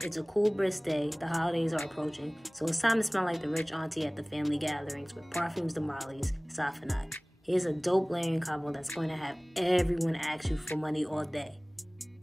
It's a cool brisk day, the holidays are approaching, so it's time to smell like the rich auntie at the family gatherings with Parfums de Marly's Safanad. Here's a dope layering combo that's going to have everyone ask you for money all day.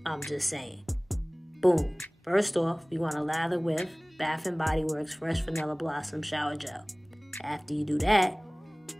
I'm just saying. Boom. First off, you want to lather with Bath and Body Works Fresh Vanilla Blossom Shower Gel. After you do that,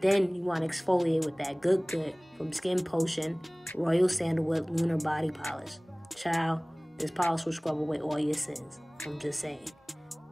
then you want to exfoliate with that Good Good from Skin Potion Royal Sandalwood Lunar Body Polish. Child, this polish will scrub away all your sins. I'm just saying.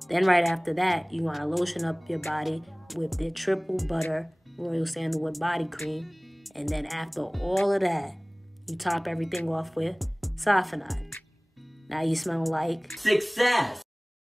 Then right after that, you want to lotion up your body with the Triple Butter Royal Sandalwood Body Cream. And then after all of that, you top everything off with Safanad. Now you smell like Success!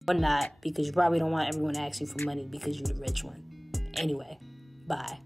or not because you probably don't want everyone to ask you for money because you're the rich one. Anyway, bye.